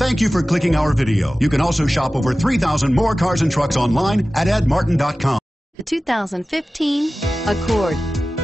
Thank you for clicking our video. You can also shop over 3,000 more cars and trucks online at edmartin.com. The 2015 Accord.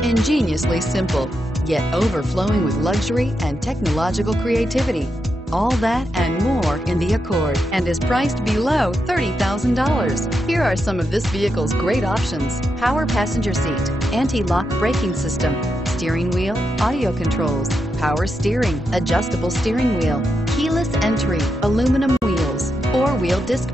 Ingeniously simple, yet overflowing with luxury and technological creativity. All that and more in the Accord and is priced below $30,000. Here are some of this vehicle's great options. Power passenger seat, anti-lock braking system, steering wheel, audio controls, power steering, adjustable steering wheel, keyless entry, aluminum wheels, four-wheel disc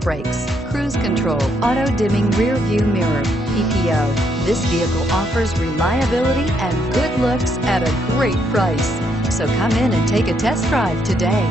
brakes, cruise control, auto-dimming rear view mirror, PPO. This vehicle offers reliability and good looks at a great price. So come in and take a test drive today.